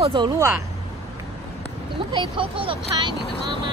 我走路啊？你们可以偷偷的拍你的妈妈？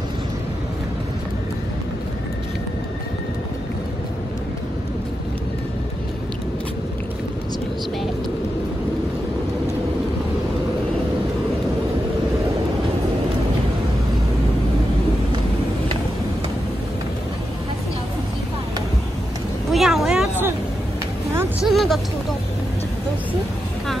那个土豆，土豆丝啊。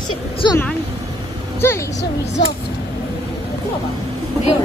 是这哪里？这里是 resort。坐吧，没有。人，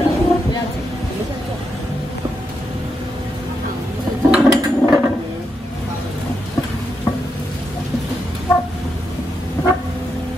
不要紧，我们先坐。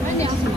还聊什么？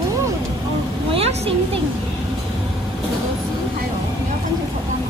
哦，我要新订还有你要番茄炒蛋吗？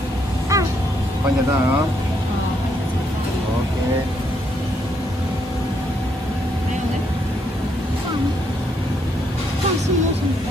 啊。啊，OK，还有呢？放放是有什么的？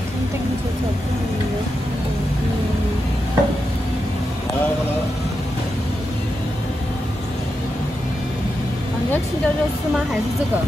你要青椒肉丝吗？还是这个？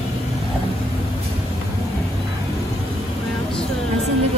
我要吃，还是那个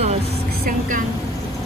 香干？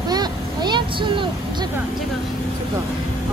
我要我要吃那这个这个，这个？啊，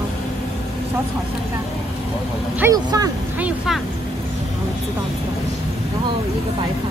小炒香干。还有饭还有饭。哦，知道知道。然后一个白菜。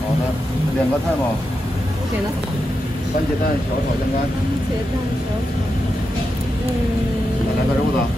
好的，两个菜嘛，点了。番茄蛋小炒香干，番茄蛋小炒。嗯，来个肉的，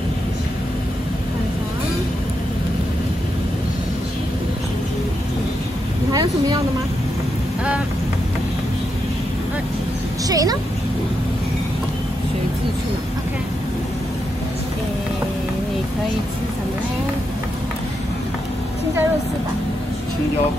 青椒肉，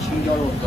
青椒肉丝，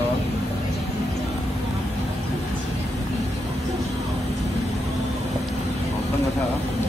好分啊。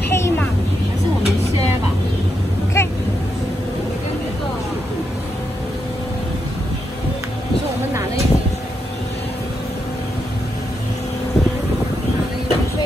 配嘛还是我们歇吧？？OK。我跟那个，是我们拿了一瓶，拿了一瓶水。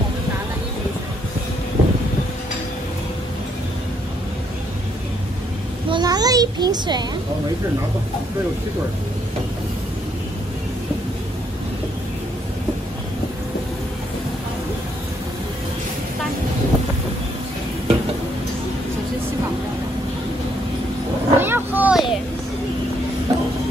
我们拿了一瓶水。我拿了一瓶水。好，没事，拿吧，这有汽水儿。小心吸管不要打。我们要喝耶。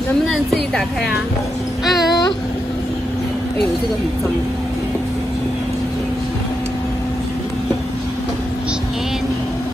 能不能自己打开啊？嗯。哎呦，这个很脏。